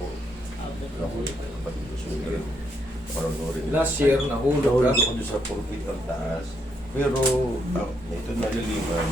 po. Ako yung kapatid ko sugar. Panoorin nila. Last year, nahulog Nahulog ka. ako doon sa pulpit ang taas. Pero, ah, ito naliliman.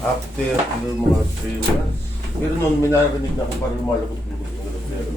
After yung mga 3 months. Pero noon, may narinig na ako parang lumalabot-lubot yung ulo. Pero,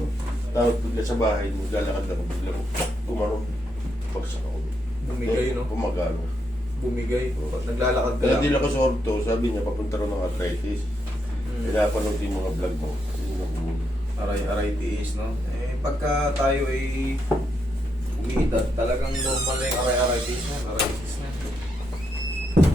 tapos bigla sa bahay, maglalakad ako bigla ko. Tumanong, bagsak ako. Bumigay, no? Pumagano. Bumigay. Naglalakad ka Kaya lang. din ako sa orto, sabi niya, papunta rin ng arthritis. Mm. Pinapanood yung mga vlog mo. Yun umulo. Aray-aray tiis, no? Eh, pagka tayo ay umiidad, talagang normal na yung aray-aray tiis na, aray tiis na.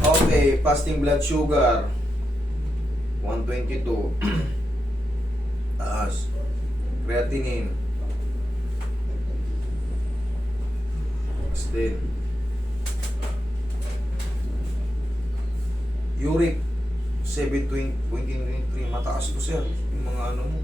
Okay, fasting blood sugar. 122. Taas. Creatinine. Din. Uric. 7.23. Mataas to sir. Yung mga ano mo.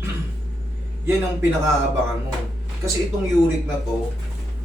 Yan ang pinakaabangan mo. Kasi itong uric na to,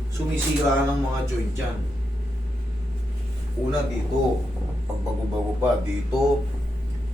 sumisira ng mga joint dyan. Una dito, pagbago-bago pa, dito,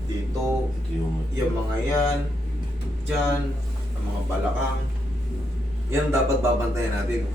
dito, Ito yung... yung mga yan, dyan, ang mga balakang. Yan dapat babantayan natin.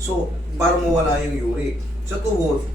So, para mawala yung uric. Sa tuhod,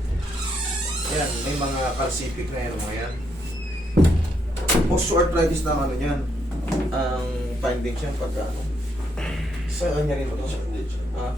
yan, may mga calcific na yan, mga yan. Osteoarthritis na ano yan. Ang findings yan pagka ano. Sa kanya rin ito. Hindi siya. Ah,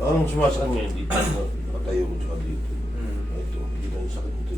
Anong sumasakit niya dito? Nakatayo ko tsaka dito. hmm. Ito, hindi na yung sakit nito.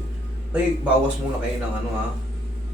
Tay, bawas muna kayo ng ano ha.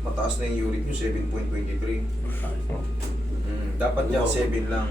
Mataas na yung uric nyo, 7.23. Mm, dapat yan, 7 lang.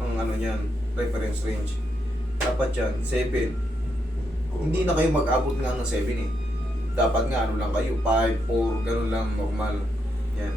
Ang ano niyan, reference range. Dapat yan, 7. Hindi na kayo mag-abot nga ng 7 eh. Dapat nga ano lang kayo, 5, 4, ganun lang normal. Yan.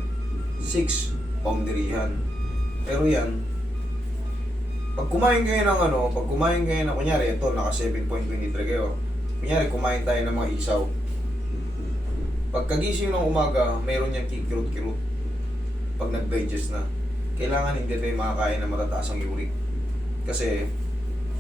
6, boundaryhan. Pero yan, pag kumain kayo ng ano, pag kumain kayo ng, kunyari, ito, naka 7.23 kayo. Kunyari, kumain tayo ng mga isaw. Pagkagising ng umaga, meron niyang kikirot-kirot. Pag nag-digest na. Kailangan hindi tayo makakain na matataas ang uric. Kasi,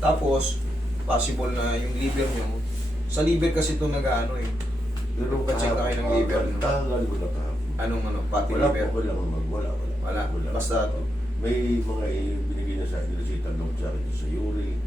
tapos, possible na yung liver nyo, sa liver kasi ito nag-ano eh. Pero Pa-check na kayo ng liver? Tagal ko na. Anong ano, fatty Wala liver. po, wala mag, wala, wala. Wala. Basta, May mga eh, binigay na sa akin, resita log sa akin sa uri.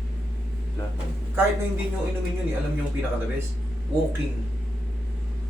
Lahat. kahit na hindi nyo inumin yun eh, alam nyo yung pinaka-the best? Walking.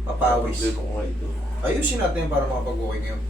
Papawis. Problema ko nga ito. ayusin natin para makapag-walking ngayon.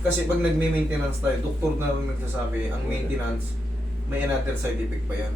Kasi pag nagme-maintenance tayo, doktor na rin nagsasabi, ang maintenance, may another side effect pa yan.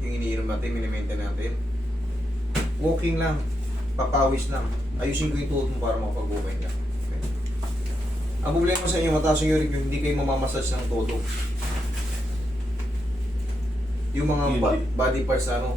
Yung iniinom natin, mini-maintain natin. Walking lang, papawis lang. Ayusin ko yung tuhod mo para makapag-walking ka. Ang problema sa inyo, mataas yung uric nyo, hindi kayo mamamassage ng todo. Yung mga Hindi. ba- body parts na ano,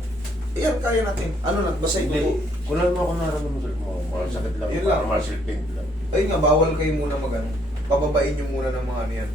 Ayan, kaya natin. Ano na, basta ito. Hindi, wala mo ako nararamdaman mga mga sakit lang. Yun Parang lang. muscle pain lang. Ayun nga, bawal kayo muna mag ano. Pababain nyo muna ng mga ano yan.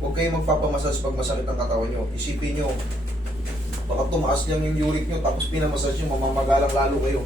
Huwag kayo magpapamassage pag masakit ang katawan nyo. Isipin nyo, baka tumaas lang yung uric nyo, tapos pinamassage nyo, mamamagalang lalo kayo.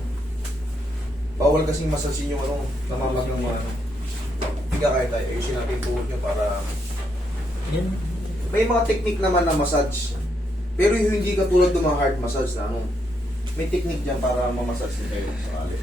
Bawal kasing massage yung ano, namamag ng mga ano. Higa kayo tayo, ayusin natin yung tuhod nyo para... Yan. May mga technique naman na massage. Pero yung hindi katulad ng mga heart massage na ano, may technique dyan para mamassage nyo kayo sakali.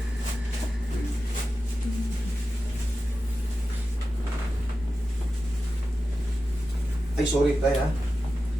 Ay, sorry tayo ha.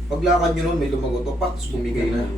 Paglakad nyo nun, may lumagotok pa, tapos bumigay na.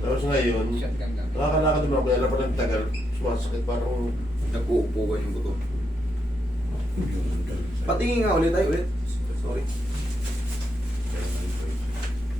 Tapos ngayon, lang. nakakalakad naman ako, kaya pa ng tagal, sumasakit parang... Nag-uupugan yung buto. Patingin nga ulit tayo ulit. Sorry.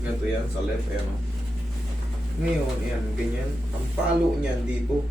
Ganito yan, sa left, ayan o. Ngayon, ayan, ganyan. Ang palo niyan dito.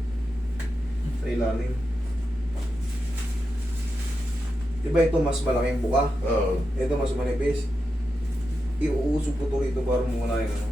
Sa ilalim. Diba ito mas malaking buka? Oo. Ito mas manipis. Iuusog ko to rito para muna yung ano.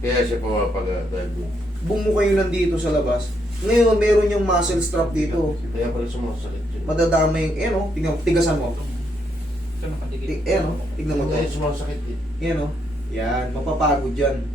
Kaya siya pumapaga dahil doon. Bumuka yung nandito sa labas. Ngayon, meron yung muscle strap dito. Kaya pala sumasakit yun. Madadamay yung, ayan o, tingnan, tigasan mo. Ito nakadikit. Ti- ayan o, tignan mo to. Kaya sumasakit eh. Yan o. Yan, mapapagod yan.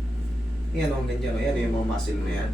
Yan o, ganyan o. Yan yung mga muscle na yan.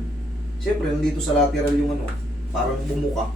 Siyempre, nandito sa lateral yung ano, parang bumuka.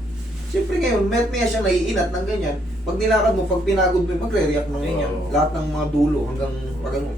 Siyempre ngayon, met maya siya naiinat ng ganyan. Pag nilakad mo, pag pinagod mo, magre-react ng ganyan. Oo. Lahat ng mga dulo hanggang pag ano.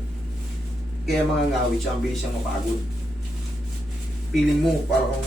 Kaya mga ngawit siya, ang bilis siyang mapagod. Feeling mo, parang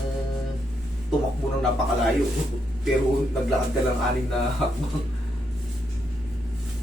tumakbo ng napakalayo. pero naglakad ka lang anim na hakbang.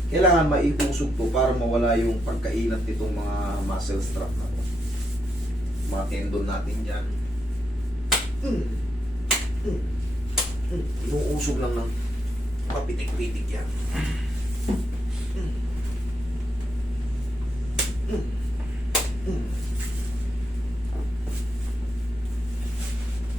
Kailangan maiusog to para mawala yung pagkailat nitong mga muscle strap na to. Mga tendon natin dyan. Mm. Mm. Mm. Inuusog lang ng mapitik-pitik yan. Mm. Mm. Mm.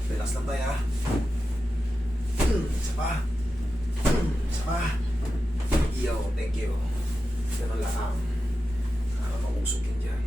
Relax lang tayo ha. Isa pa. Isa pa. Yo, thank you. Ganun lang. Para mausok yun dyan.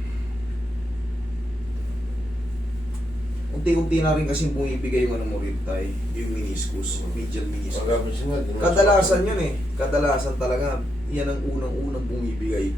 Unti-unti na rin kasi bumibigay yung ano mo rin tayo, yung meniscus, medial meniscus. Kadalasan yun eh. Kadalasan talaga. Yan ang unang-unang bumibigay.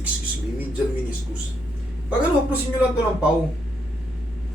Excuse me, medial meniscus. Pag ano, haplusin nyo lang to ng pau.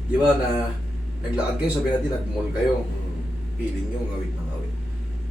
Di ba na naglakad kayo, sabi natin nag-mall kayo. Feeling nyo, ngawit na ngawit.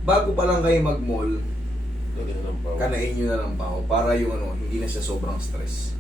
Bago pa lang kayo mag-mall, kanain nyo na ng pau para yung ano, hindi na siya sobrang stress.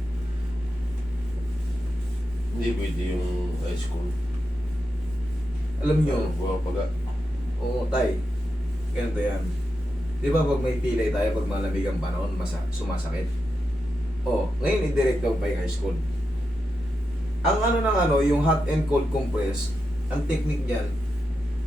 Hindi pwede yung ice cream. Alam nyo, Buwang paga. Oo, tay. Ganito yan. Di ba pag may pilay tayo, pag malamig ang panahon, masa sumasakit? Oo, ngayon i-direct daw pa yung high school. Ang ano ng ano, yung hot and cold compress, ang technique niyan,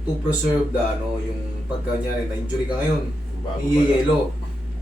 to preserve the ano, yung pagka niya na injury ka ngayon, Bago i-yellow.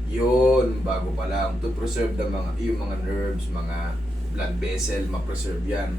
Yun, bago pa lang. To preserve the mga, yung mga nerves, mga blood vessel, ma-preserve yan.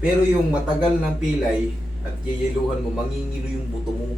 Pero yung matagal ng pilay at yiyeluhan mo, mangingilo yung buto mo.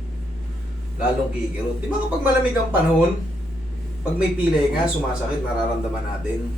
Lalong kikirot. Di ba kapag malamig ang panahon, pag may pilay nga, sumasakit, nararamdaman natin.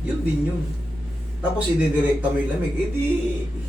Yun din yun. Tapos idedirekta mo yung lamig. Eh di,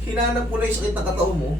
hinanap mo na yung sakit na katawan mo.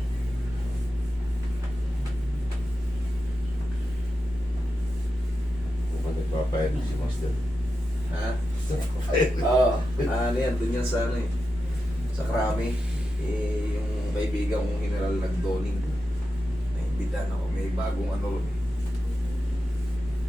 Kung nagpapayag si Master. Ha? Oo. ano yan, dun yan sa ano eh. Sa Krami. Eh, yung kaibigan kong general nagdoning. Naimbitan ako. May bagong ano ron eh.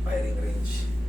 Firing range.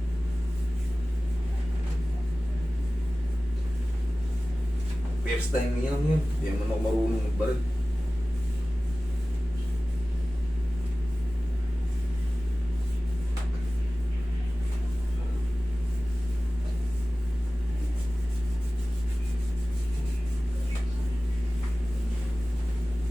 First time niya yun. Hindi naman ako marunong magbaril.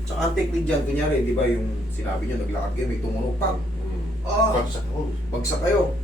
Tsaka ang technique dyan, kunyari, di ba yung sinabi nyo, naglakad kayo, may tumunog, pag Hmm. Ah. Bagsak ako. bagsak kayo.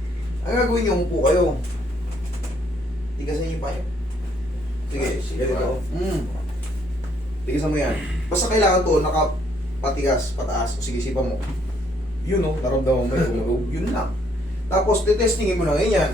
Ang gagawin nyo, umupo kayo. Tigasan nyo pa yun. Sige, sige. ganito. Mm. Tigasan mo yan. Basta kailangan to, nakapatigas, pataas. O sige, sipa mo. Yun o, naramdaman mo yung tumunog. Yun lang. Tapos, titestingin mo na ngayon yan.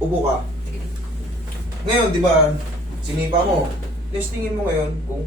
Upo ka. Ngayon, di ba, sinipa mo. Testingin mo ngayon kung,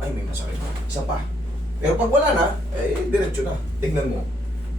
ay, may masakit. Isa pa. Pero pag wala na, eh, diretso na. Tignan mo.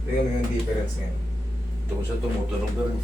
Tignan mo yung difference ngayon. Ito siya tumutunog na rin.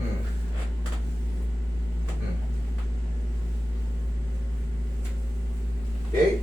Mm. Okay?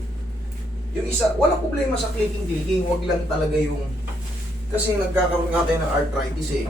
Yung isa, walang problema sa clicking-clicking, wag lang talaga yung... Kasi nagkakaroon nga tayo ng arthritis eh.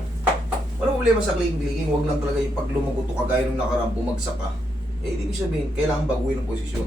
Walang problema sa clicking-clicking, wag lang talaga yung pag lumagot o kagaya nung nakarang bumagsak ka. Eh, ibig sabihin, kailangan baguhin ang posisyon.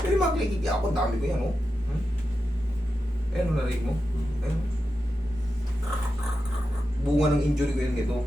Pero yung mga clicking, ako, dami ko yan, oh. Hmm? Ayun, ano narinig mo? Ayun. Bunga ng injury ko yun nito.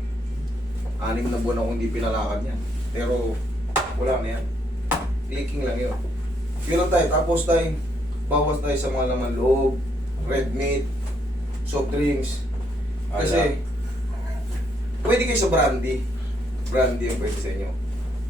Anim na buwan ako hindi pinalakad niya. Pero, wala na yan. Clicking lang yun. Lang tayo. Tapos tayo, bawas tayo sa mga laman loob, red meat, soft drinks. Kasi, pwede kayo sa brandy. Brandy yung pwede sa inyo.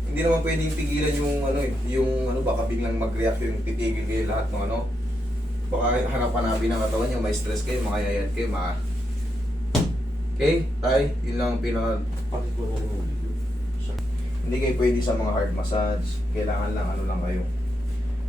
Hindi naman pwedeng pigilan yung ano eh, yung ano baka biglang mag-react yung titigil kayo lahat ng ano. Baka hanapan namin ng katawan nyo, may stress kayo, makayayat kayo, maka... Okay, tay, yun lang ang pinaka... Hindi kayo pwede sa mga hard massage. Kailangan lang ano lang kayo.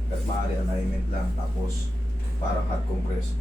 At maaari alignment lang. Tapos, parang hot compress.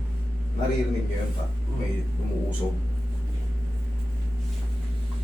Naririnig nyo yun pa. May umuusog.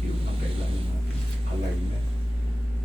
Yung ang kailangan natin. Alignment.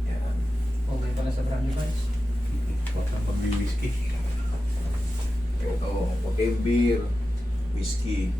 Yan. Okay pala sa brand device. Huwag kang pag-whisky. Ito, huwag kayong beer, whiskey,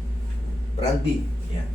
brandy. Yan.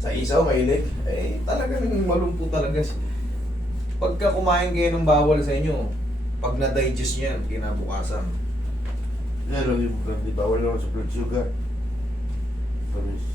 Sa isaw, mahilig. Eh, talagang malumpo talaga. siya. Pagka kumain kayo ng bawal sa inyo, pag na-digest nyo yan, kinabukasan, Yan lang yung brandy. Bawal naman sa blood sugar. Tamis.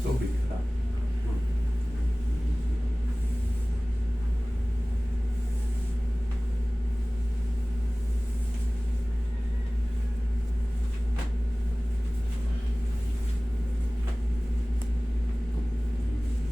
Tubig lang.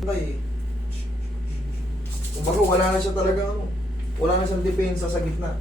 Tay. Kumbaga wala na siya talaga ano. Wala na siyang depensa sa gitna.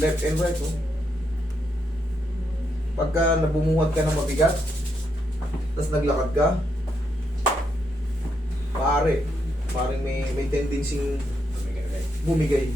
Left and right oh. Pagka nabumuhat ka ng mabigat, tapos naglakad ka, maaari. Maaaring may, may tendency bumigay.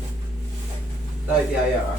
Dahil tiyaya ka.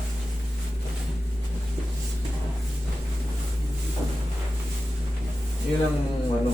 Yun ang ano.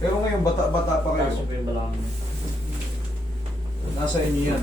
Pero ngayon, bata-bata pa kayo. Kaso ko yung balakang. Nasa inyo yan.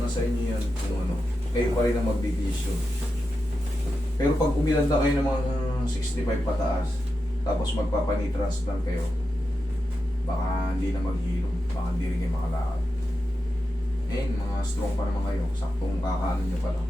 Nasa inyo yan kung ano. Kayo pa rin ang magdidesisyon. Pero pag umilan na kayo ng mga 65 pataas, tapos magpapani transplant kayo, baka hindi na maghilo, baka hindi rin kayo makalakad. Eh, mga strong pa naman kayo, saktong kakaano nyo pa lang.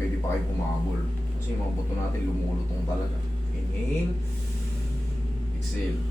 Pwede pa kayo pumakabol. Kasi mga buto natin lumulutong talaga. Inhale, exhale.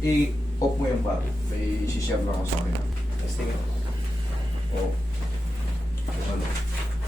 I-off mo yung bar. May isi-share lang ako sa akin. Testing it. Oh. Ano?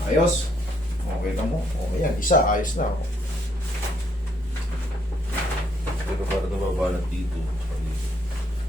Ayos. Okay na mo. Okay yan. Isa, ayos na. Pero para nababalat dito.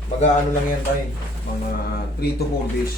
Mag-ano lang yan tayo. Mga 3 to 4 days.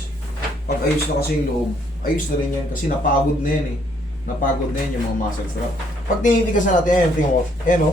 Pag ayos na kasi yung loob, ayos na rin yan. Kasi napagod na yan eh. Napagod na yan yung mga muscle strap. Pag tinitigas na natin, ayan, tingnan mo. Ayan o.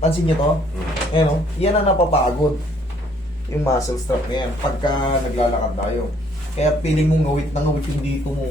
Pansin niyo to? Mm. Ayan o. Yan ang napapagod. Yung muscle strap na yan. Pagka naglalakad tayo. Kaya piling mong ngawit na ngawit yung dito mo.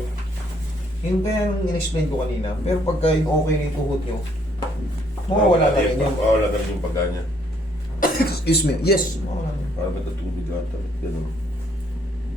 Yung kaya yung in-explain ko kanina. Pero pagka yung okay na yung tuhod nyo, mawawala na rin yun. Mawawala na rin yung pagkanya. Excuse me. Yes. Mawawala na rin. Para magkatubig ata. Ganun.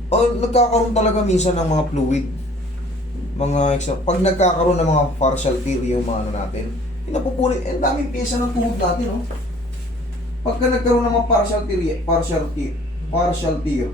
O, nagkakaroon talaga minsan ng mga fluid. Mga extra. Pag nagkakaroon ng mga partial tear yung mga ano natin, pinapupunin, eh, ang daming pyesa ng tuhod natin, oh. Pagka nagkaroon ng mga partial tear, partial tear, partial tear,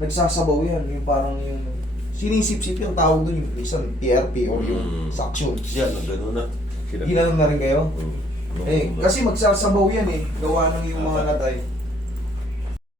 nagsasabaw yan, yung parang yung sinisip-sip yung tawag doon, yung isang TRP or yung Mm. suction. Yan, ang gano'n na. Ginanon na rin kayo? Mm. Eh, kasi magsasabaw yan eh, gawa ng yung mga natay.